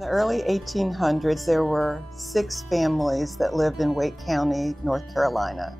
In the early 1800s, there were six families that lived in Wake County, North Carolina.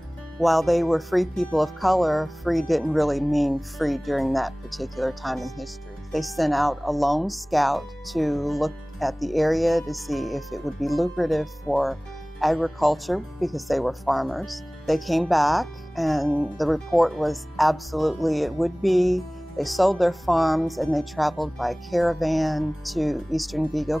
While they were free people of color, free didn't really mean free during that particular time in history. They sent out a lone scout to look at the area to see if it would be lucrative for agriculture because they were farmers. They came back and the report was absolutely it would be. They sold their farms and they traveled by caravan to eastern Vigo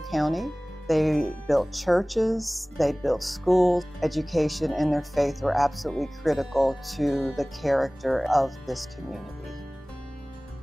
County. They built churches, they built schools. Education and their faith were absolutely critical to the character of this community.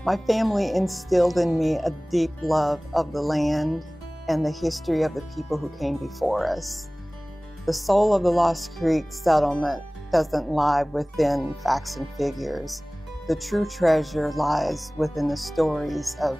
My family instilled in me a deep love of the land and the history of the people who came before us. The soul of the Lost Creek settlement doesn't lie within facts and figures. The true treasure lies within the stories of,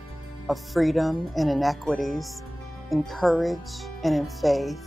of freedom and inequities, in courage and in faith,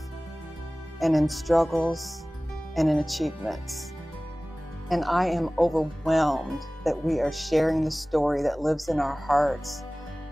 and in struggles and in achievements. And I am overwhelmed that we are sharing the story that lives in our hearts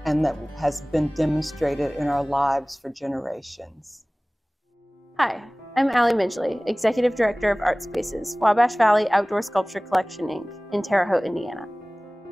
and that has been demonstrated in our lives for generations. Hi, I'm Allie Midgley, Executive Director of Art Spaces, Wabash Valley Outdoor Sculpture Collection, Inc., in Terre Haute, Indiana.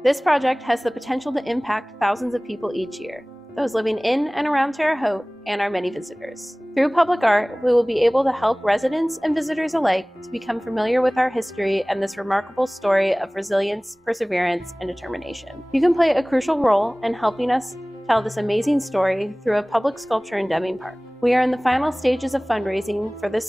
This project has the potential to impact thousands of people each year, those living in and around Terre Haute, and our many visitors. Through public art, we will be able to help residents and visitors alike to become familiar with our history and this remarkable story of resilience, perseverance, and determination. You can play a crucial role in helping us tell this amazing story through a public sculpture in Deming Park. We are in the final stages of fundraising for this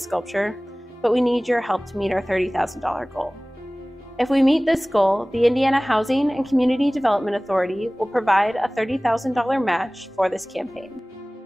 sculpture, but we need your help to meet our $30,000 goal. If we meet this goal, the Indiana Housing and Community Development Authority will provide a $30,000 match for this campaign.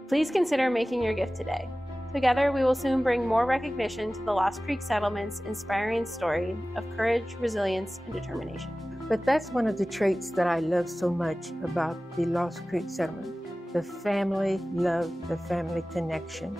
Please consider making your gift today. Together, we will soon bring more recognition to the Lost Creek Settlement's inspiring story of courage, resilience, and determination. But that's one of the traits that I love so much about the Lost Creek settlement the family love, the family connection.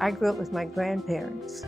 I grew up with my grandparents,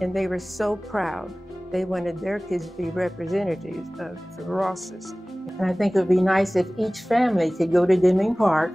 and they were so proud. They wanted their kids to be representatives of the Rosses. And I think it would be nice if each family could go to Deming Park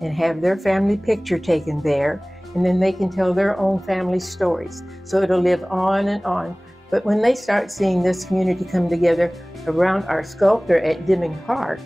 and have their family picture taken there, and then they can tell their own family stories. So it'll live on and on. But when they start seeing this community come together around our sculptor at Deming Park,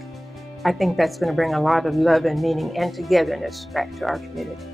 I think that's going to bring a lot of love and meaning and togetherness back to our community.